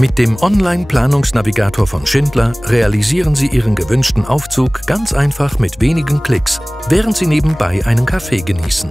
Mit dem Online-Planungsnavigator von Schindler realisieren Sie Ihren gewünschten Aufzug ganz einfach mit wenigen Klicks, während Sie nebenbei einen Kaffee genießen.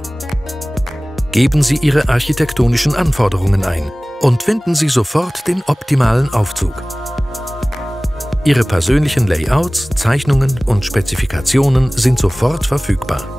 Geben Sie Ihre architektonischen Anforderungen ein und finden Sie sofort den optimalen Aufzug. Ihre persönlichen Layouts, Zeichnungen und Spezifikationen sind sofort verfügbar.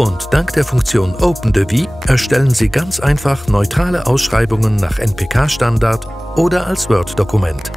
Und dank der Funktion OpenDevis erstellen Sie ganz einfach neutrale Ausschreibungen nach NPK-Standard oder als Word-Dokument.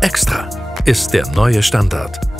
Extra ist der neue Standard.